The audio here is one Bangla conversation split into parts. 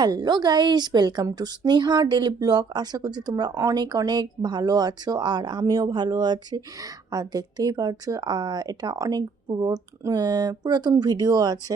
Hello guys welcome to Sneha daily blog আশা করছি তোমরা অনেক অনেক ভালো আছো আর আমিও ভালো আছি। আর দেখতেই পাচ্ছ এটা অনেক পুরো পুরাতন ভিডিও আছে।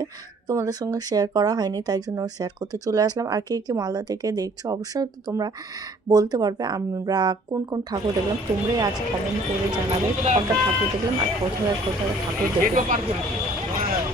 তোমাদের সঙ্গে শেয়ার করা হয়নি, তাই জন্য শেয়ার করতে চলে আসলাম। আর কে কে মালদা থেকে দেখছ, অবশ্যই তো তোমরা বলতে পারবে আমরা কোন কোন ঠাকুর দেখলাম। তোমরাই আজ কমেন্ট করে জানাবে কটা ঠাকুর দেখলাম আর কোথায় কোথায় ঠাকুর দেখলাম।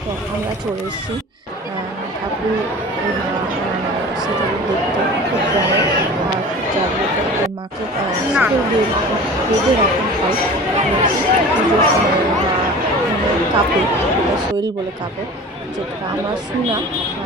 তো আমরা চলে এসেছি ঠাকুর সেটা দেখতে খুব জানে আর জাগ্রত মাকে বেঁধে রাখা হয়। পুজোর সময় বা মানে কাপে শৈল বলে কাপে যেটা আমরা শোনা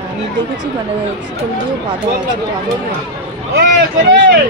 আমি দেখেছি মানে শীতল দিয়েও বাঁধা আছে আমি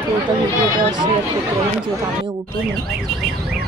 পুরোটা ভিডিওটা শেয়ার করতে যেহেতু আমিও উঠিনি।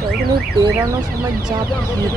তো এখানে বেরানোর সময় যা ভিড়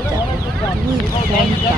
দুই ঘণ্টা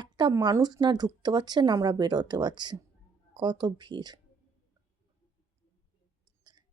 একটা মানুষ না ঢুকতে পারছে না আমরা বেরোতে পারছি। কত ভিড়।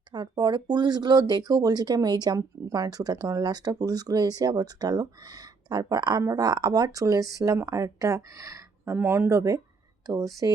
তারপরে পুলিশগুলো দেখেও বলছে কি, আমি এই জাম্প মানে ছুটাতে পারলাম লাস্টটা পুলিশগুলো এসে আবার ছুটালো। তারপর আমরা আবার চলে এসেছিলাম আরেকটা মণ্ডপে। তো সে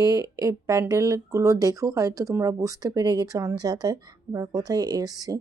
এই প্যান্ডেলগুলো দেখেও হয়তো তোমরা বুঝতে পেরে গেছো আনজাতে, আমরা কোথায় এসেছি।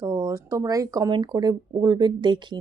তো তোমরাই কমেন্ট করে বলবে দেখি,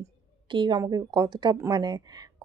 কি আমাকে কতটা মানে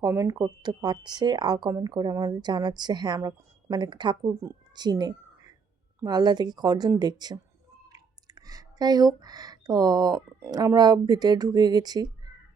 কমেন্ট করতে পারছে আর কমেন্ট করে আমাদের জানাচ্ছে হ্যাঁ আমরা মানে ঠাকুর চিনে মালদা থেকে কজন দেখছে। যাই হোক, তো আমরা ভিতরে ঢুকে গেছি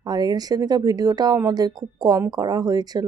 আর এখানে সেদিনকার ভিডিওটাও আমাদের খুব কম করা হয়েছিল।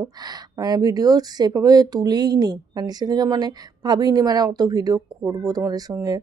মানে ভিডিও সেভাবে তুলেই নি মানে সেদিনকে মানে ভাবিনি মানে অত ভিডিও করব তোমাদের সঙ্গে।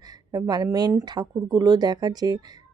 মানে মেন ঠাকুরগুলো দেখা যে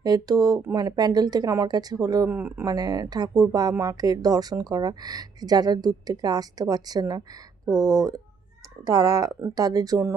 এ তো মানে প্যান্ডেল থেকে আমার কাছে হলো মানে ঠাকুর বা মাকে দর্শন করা। যারা দূর থেকে আসতে পারছে না, তো তারা তাদের জন্য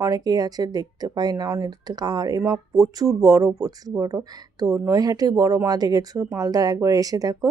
অনেকেই আছে দেখতে পায় না, অনেক দূর থেকে। আর এ মা প্রচুর বড় প্রচুর বড়। তো নৈহাটির বড় মা দেখেছ? মালদার একবার এসে দেখো।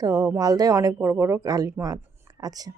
তো মালদায় অনেক বড় বড় কালী মা আছে।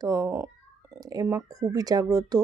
তো এ মা খুবই জাগ্রত।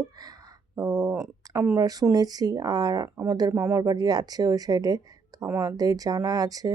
আমরা শুনেছি আর আমাদের মামার বাড়ি আছে ওই সাইডে তো আমাদের জানা আছে।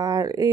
আর এ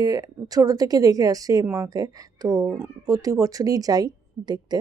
ছোটো থেকে দেখে আসছি এই মাকে, তো প্রতি বছরই যাই দেখতে।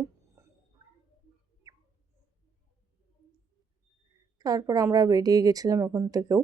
তারপর আমরা বেরিয়ে গেছিলাম ওখান থেকেও।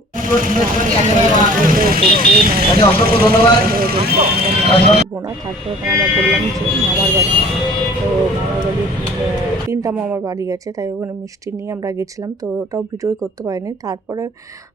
বলব না তারপর আমরা বললাম যে মামার বাড়ি। তো মামার বাড়ি তিনটা মামার বাড়ি গেছে, তাই ওখানে মিষ্টি নিয়ে আমরা গেছিলাম। তো ওটাও ভিডিও করতে পারিনি। তারপরে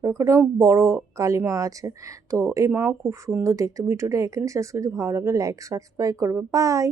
ওখানেও বড় কালিমা আছে। তো এই মাও খুব সুন্দর দেখতে। ভিডিওটা এখানে শেষ করছি। ভালো লাগলে লাইক সাবস্ক্রাইব করবে। বাই